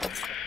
Thanks.